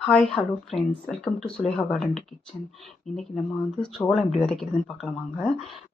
Hi hello friends welcome to Sulekha garden kitchen இன்றைக்கி நம்ம வந்து சோளம் எப்படி விதைக்கிறதுன்னு பார்க்கலாம் வாங்க.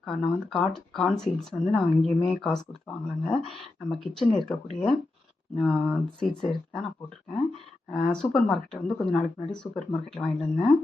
கா- நான் வந்து காட் கார்ன் சீட்ஸ் வந்து நான் எங்கேயுமே காசு கொடுத்து வாங்கலைங்க. நம்ம கிச்சனில் இருக்கக்கூடிய சீட்ஸ் எடுத்து தான் நான் போட்டிருக்கேன். சூப்பர் மார்க்கெட்டில் வந்து கொஞ்சம் நாளைக்கு முன்னாடி சூப்பர் மார்க்கெட்டில் வாங்கிட்டு வந்தேன்.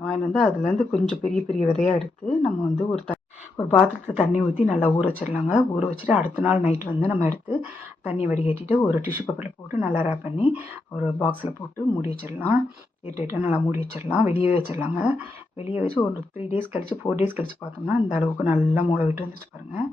வாங்கிட்டு வந்து அதுலேருந்து கொஞ்சம் பெரிய பெரிய விதையாக எடுத்து நம்ம வந்து ஒரு த ஒரு பாத்திரத்தை தண்ணி ஊற்றி நல்லா ஊற வச்சிடலாங்க. ஊற வச்சுட்டு அடுத்த நாள் நைட் வந்து நம்ம எடுத்து தண்ணி வடிகட்டிட்டு ஒரு டிஷ்யூ பேப்பரில் போட்டு நல்லா ரேப் பண்ணி ஒரு பாக்ஸில் போட்டு மூடி வச்சிடலாம். எட்டு நல்லா மூடி வச்சிடலாம். வெளியே வச்சிடலாங்க. வெளியே வச்சு ஒரு த்ரீ டேஸ் கழித்து ஃபோர் டேஸ் கழிச்சு பார்த்தோம்னா இந்த அளவுக்கு நல்லா மூளை விட்டு வந்துச்சு பாருங்கள்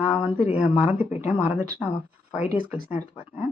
நான் வந்து மறந்து போயிட்டேன். மறந்துட்டு நான் ஃபைவ் டேஸ் கழிச்சு தான் எடுத்து பார்த்தேன்.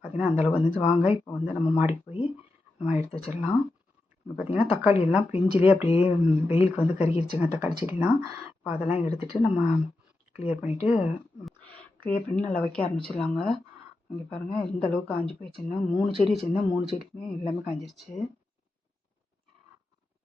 பார்த்தீங்கன்னா அந்தளவுக்கு வந்துச்சு. வாங்க இப்போ வந்து நம்ம மாடி போய் நம்ம எடுத்து வச்சிடலாம். பார்த்திங்கன்னா தக்காளி எல்லாம் பிஞ்சிலே அப்படியே வெயிலுக்கு வந்து கருகிருச்சுங்க தக்காளி செடிலாம். இப்போ அதெல்லாம் எடுத்துட்டு நம்ம கிளியர் பண்ணிவிட்டு கிளியர் பண்ணி நல்லா வைக்க ஆரம்பிச்சிடலாங்க. இங்கே பாருங்கள் எந்த அளவுக்கு காஞ்சி போயிடுச்சுன்னா மூணு செடி வச்சுருந்தேன் மூணு செடியுமே எல்லாமே காஞ்சிருச்சு.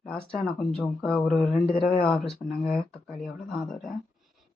லாஸ்ட்டாக நான் கொஞ்சம் ஒரு ரெண்டு தடவை ஹார்வெஸ்ட் பண்ணாங்க தக்காளி அவ்வளோதான் அதோட.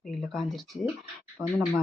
வெயிலில் காஞ்சிருச்சு. இப்போ வந்து நம்ம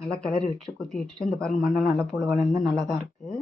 நல்லா கிளறி விட்டுட்டு குத்தி விட்டுட்டு இந்த பாருங்கள் மண்ணெல்லாம் நல்லா போல வளர்ந்து நல்லா தான் இருக்குது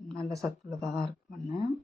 நல்ல சத்துள்ளதாக தான் இருக்குது மண்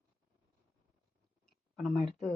இப்போ நம்ம எடுத்து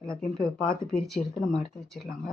எல்லாத்தையும் இப்போ பார்த்து பிரித்து எடுத்து நம்ம எடுத்து வச்சிடலாங்க.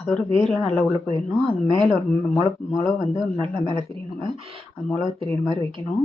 அதோட வேர்லாம் நல்லா உள்ளே போயிடணும். அது மேலே ஒரு முளை முளை வந்து நல்லா மேலே தெரியணுங்க. அது முளை தெரியிற மாதிரி வைக்கணும்.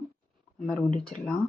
அந்த மாதிரி உண்டிச்சிடலாம்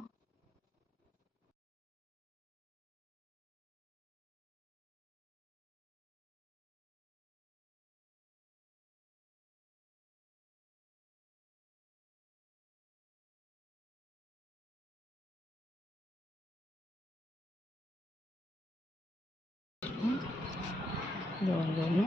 வச்சிடலாம் இங்கே ஒன்று ஒன்று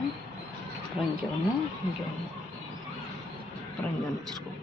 அப்புறம் இங்கே ஒன்று இங்கே ஒன்று அப்புறம் இங்கே ஒன்று வச்சுருக்கோம்.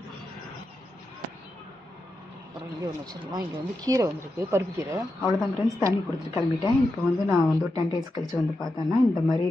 அப்புறம் இங்கே ஒன்று வச்சிடலாம் இங்கே வந்து கீரை வந்துருக்கு பருப்பு கீரை. அவ்வளோதான் ஃப்ரெண்ட்ஸ் தண்ணி கொடுத்துட்டு கிளம்பிட்டேன். இப்போ வந்து நான் வந்து ஒரு டென் டேஸ் கழித்து வந்து பார்த்தேன்னா இந்த மாதிரி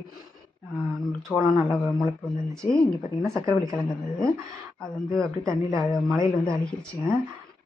நம்மளுக்கு சோளம் நல்லா முளைப்பு வந்துருந்துச்சு. இங்கே பார்த்தீங்கன்னா சக்கரவள்ளி கிழங்கு இருந்தது அது வந்து அப்படியே தண்ணியில் மலையில் வந்து அழுகிருச்சுங்க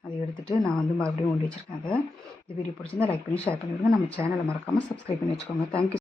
அதை எடுத்துகிட்டு நான் வந்து மறுபடியும் ஒண்டி வச்சுருக்கேன் அதை. இந்த வீடியோ பிடிச்சிருந்தா லைக் பண்ணி ஷேர் பண்ணிவிடுங்க நம்ம சேனலை மறக்காமல் சப்ஸ்கிரைப் பண்ணி வச்சுக்கோங்க. தேங்க்யூ